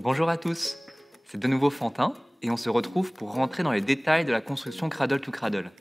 Bonjour à tous, c'est de nouveau Fantin et on se retrouve pour rentrer dans les détails de la construction Cradle to Cradle.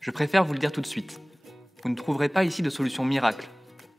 Je préfère vous le dire tout de suite, vous ne trouverez pas ici de solution miracle,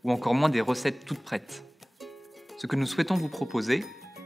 ou encore moins des recettes toutes prêtes. Ce que nous souhaitons vous proposer,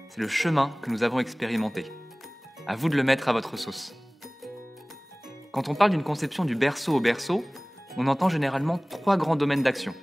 c'est le chemin que nous avons expérimenté. À vous de le mettre à votre sauce. Quand on parle d'une conception du berceau au berceau, on entend généralement trois grands domaines d'action.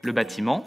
Le bâtiment,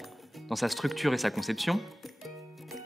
dans sa structure et sa conception,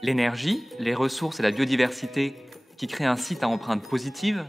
l'énergie, les ressources et la biodiversité qui créent un site à empreinte positive,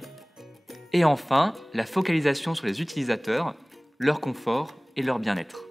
et enfin la focalisation sur les utilisateurs, leur confort et leur bien-être.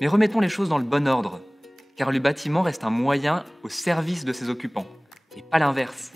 Mais remettons les choses dans le bon ordre, car le bâtiment reste un moyen au service de ses occupants, et pas l'inverse.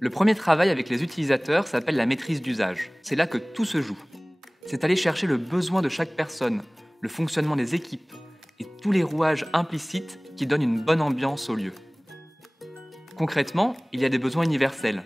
Le premier travail avec les utilisateurs s'appelle la maîtrise d'usage. C'est là que tout se joue. C'est aller chercher le besoin de chaque personne, le fonctionnement des équipes, et tous les rouages implicites qui donnent une bonne ambiance au lieu. Concrètement, il y a des besoins universels.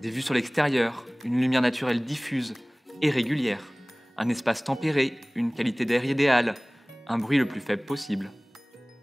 Des vues sur l'extérieur, une lumière naturelle diffuse et régulière, un espace tempéré, une qualité d'air idéale, un bruit le plus faible possible.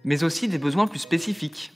Mais aussi des besoins plus spécifiques.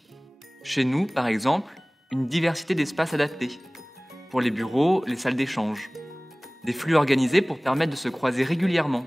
Chez nous, par exemple, une diversité d'espaces adaptés. Pour les bureaux, les salles d'échange. Des flux organisés pour permettre de se croiser régulièrement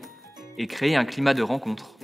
et créer un climat de rencontre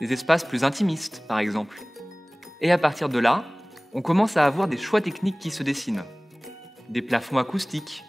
des espaces plus intimistes par exemple. Et à partir de là, on commence à avoir des choix techniques qui se dessinent. Des plafonds acoustiques,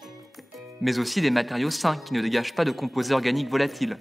mais aussi des matériaux sains qui ne dégagent pas de composés organiques volatiles.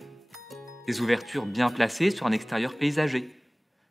Des ouvertures bien placées sur un extérieur paysager.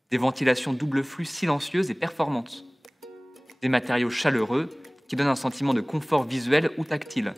Des ventilations double flux silencieuses et performantes. Des matériaux chaleureux qui donnent un sentiment de confort visuel ou tactile.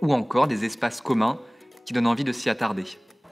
Ou encore des espaces communs qui donnent envie de s'y attarder.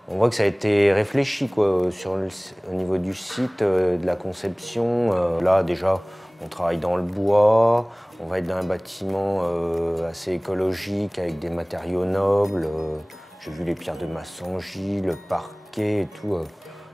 On voit que ça a été réfléchi quoi, sur au niveau du site, euh, de la conception. Euh, là déjà, on travaille dans le bois, on va être dans un bâtiment euh, assez écologique avec des matériaux nobles. J'ai vu les pierres de Massangy, le parquet et tout.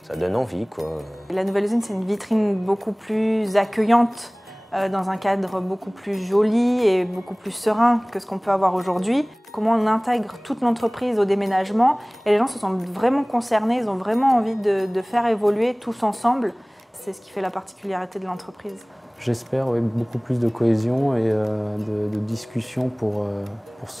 ça donne envie. Quoi. La nouvelle usine, c'est une vitrine beaucoup plus accueillante dans un cadre beaucoup plus joli et beaucoup plus serein que ce qu'on peut avoir aujourd'hui. Comment on intègre toute l'entreprise au déménagement et les gens se sentent vraiment concernés, ils ont vraiment envie de, faire évoluer tous ensemble. C'est ce qui fait la particularité de l'entreprise. J'espère beaucoup plus de cohésion et euh, de, discussion pour, euh, pour, se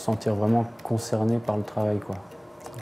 sentir vraiment concerné par le travail. Quoi.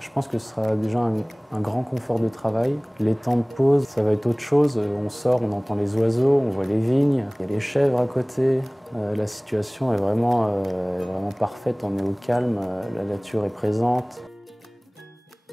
Je pense que ce sera déjà un, grand confort de travail. Les temps de pause, ça va être autre chose. On sort, on entend les oiseaux, on voit les vignes, il y a les chèvres à côté. Euh, la situation est vraiment, euh, vraiment parfaite, on est au calme, euh, la nature est présente.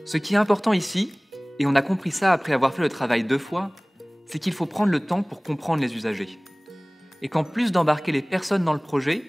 Ce qui est important ici, et on a compris ça après avoir fait le travail deux fois, c'est qu'il faut prendre le temps pour comprendre les usagers. Et qu'en plus d'embarquer les personnes dans le projet,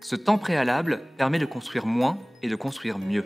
ce temps préalable permet de construire moins et de construire mieux.